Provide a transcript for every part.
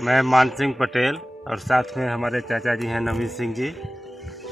मैं मान सिंह पटेल और साथ में हमारे चाचा जी हैं नवीन सिंह जी।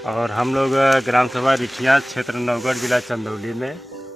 और हम लोग ग्राम सभा रिठिया क्षेत्र नवगढ़ जिला चंदौली में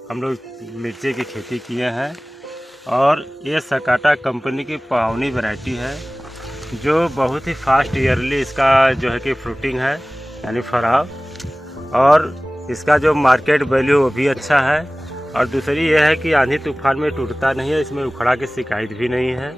हम लोग मिर्ची की खेती किए हैं। और ये सकाटा कंपनी की पावनी वैरायटी है, जो बहुत ही फास्ट ईयरली इसका जो है कि फ्रूटिंग है, यानी फराव। और इसका जो मार्केट वैल्यू वो भी अच्छा है। और दूसरी ये है कि आंधी तूफ़ान में टूटता नहीं है, इसमें उखड़ा की शिकायत भी नहीं है।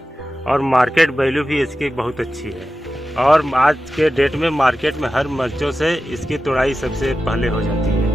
और मार्केट वैल्यू भी इसकी बहुत अच्छी है। और आज के डेट में मार्केट में हर मर्चों से इसकी तोड़ाई सबसे पहले हो जाती है।